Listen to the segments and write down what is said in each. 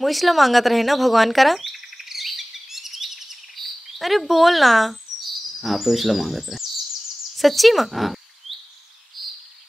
मुझला मांगत रहे ना भगवान करा। अरे बोल ना। हाँ तो इसलिए मांगत रहे। सच्ची में? हाँ।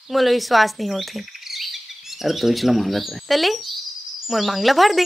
मोला विश्वास नहीं होते। अरे तो इसलिए मांगत रहे। तले मोर मांगला भर दे।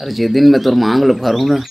अरे जे दिन मैं तोर मांग लो भरू ना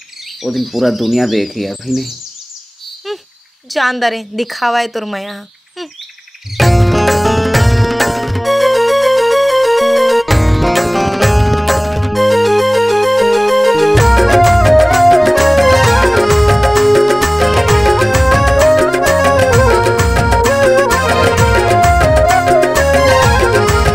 वो दिन पूरा दुनिया देखी भाई नहीं। जान दरे दिखावा है तोर मैं यहाँ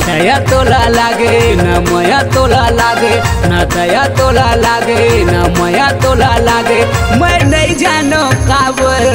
न दया तोला लागे, न मया तोला लागे, न दया तोला लागे, न मया तोला लागे। मैं नहीं जानो काबर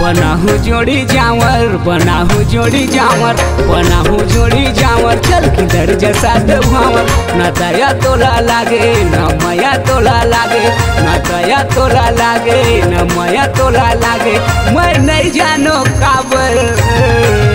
बनाहू जोड़ी जावर बनाहू जोड़ी जावर बनाहू जोड़ी जावर चल किधर जैसा भावर न दया तोला लागे, न मया तोला लागे, न दया तोला लागे, न मया तोला लागे। मैं नहीं जानो काबर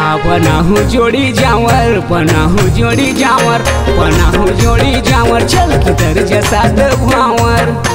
बनाहू जोड़ी जावर बनाहू जोड़ी जावर बनाहू जोड़ी जावर चल किधर जैसा भावर।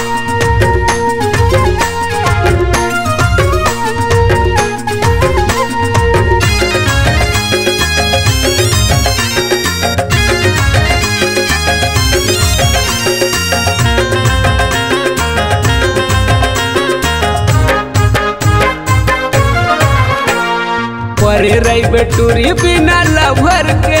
परे रही बेटूरी बिना लभर के,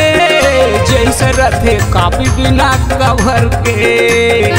जैसे रथे कापी बिना कभर के।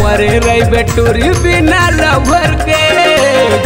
परे रही बेटूरी बिना लभर के,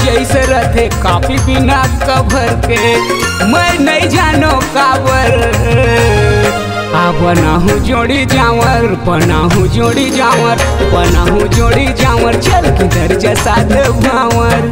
जैसे रथे कापी बिना कभर के। मैं आ बनाहू जोड़ी जावर पनाहू जोड़ी जावर पनाहू जोड़ी जावर चल किधर जैसा भावर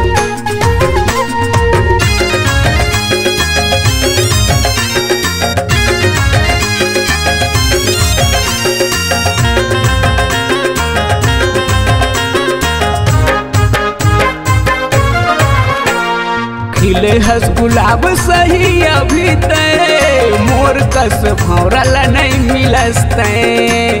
खिले हस गुलाब सही अभी तय। मोर कस भौरल नहीं मिलस तय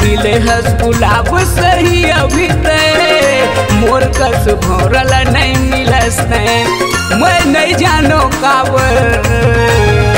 खिले हस गुलाब सही अभी तय। मोर कस भौरल नहीं मिलस तय मैं नहीं जानो काबर।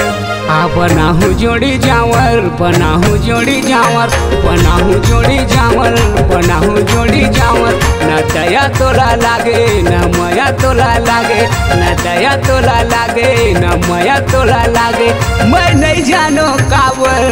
बनाहू जोड़ी जावर, बनाहू जोड़ी जावर, बनाहू जोड़ी जावर, बनाहू जोड़ी जावर। न दया तोला लागे, न मया तोला लागे, न दया तोला लागे, न मया तोला लागे। मैं नहीं जानो काबर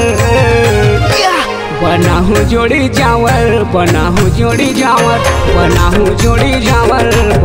बनाहू जोड़ी जावर, बनाहू जोड़ी जावर, बनाहू जोड़ी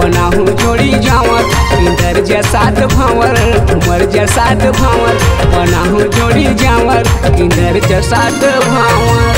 बनाहू जोड़ी जावर। इंदर जैसा भावर उमर जैसा भावर बनाहू जोड़ी जावर इंदर जैसा भावर